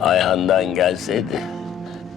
Ayhan'dan gelseydi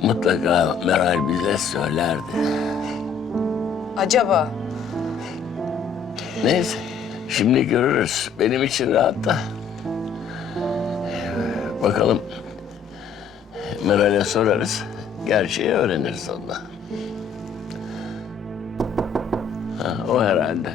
mutlaka Meral bize söylerdi. Acaba? Neyse, şimdi görürüz. Benim için rahat da. Bakalım. Meral'e sorarız. Gerçeği öğreniriz ondan. Ha, o herhalde.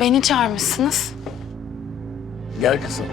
Beni çağırmışsınız. Gel kızım.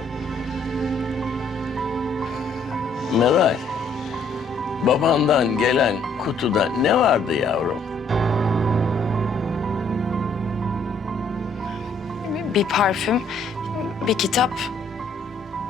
Meral, babandan gelen kutuda ne vardı yavrum? Bir parfüm, bir kitap,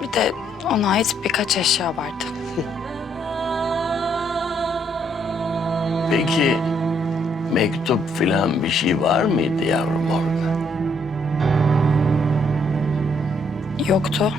bir de ona ait birkaç eşya vardı. Peki mektup filan bir şey var mıydı yavrum orada? Yoktu.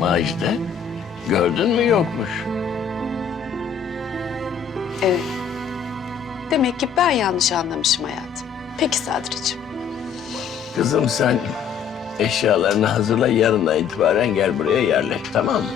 Macide, gördün mü yokmuş? Evet. Demek ki ben yanlış anlamışım hayatım. Peki Sadri'cim. Kızım sen eşyalarını hazırla yarından itibaren gel buraya yerleş tamam mı?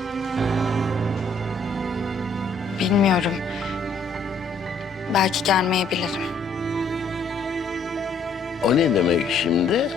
Bilmiyorum. Belki gelmeyebilirim. O ne demek şimdi?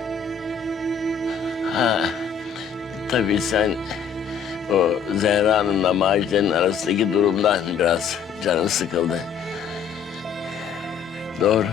Ha, tabii sen o Zehra Hanım'la Macide'nin arasındaki durumdan biraz canın sıkıldı. Doğru.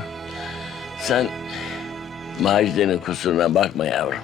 Sen Macide'nin kusuruna bakma yavrum.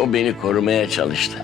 O beni korumaya çalıştı.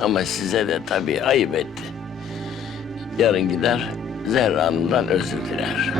Ama size de tabii ayıp etti. Yarın gider Zehra Hanım'dan özür diler.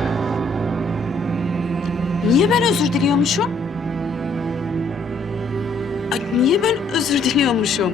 Niye ben özür diliyormuşum? Ay, niye ben özür diliyormuşum?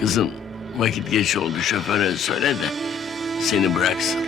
Kızım vakit geç oldu şoföre söyle de seni bıraksın.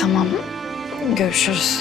Tamam. Görüşürüz.